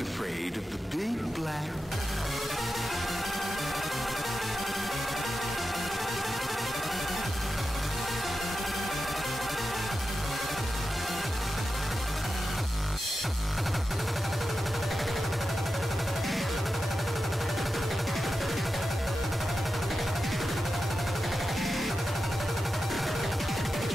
Afraid of the big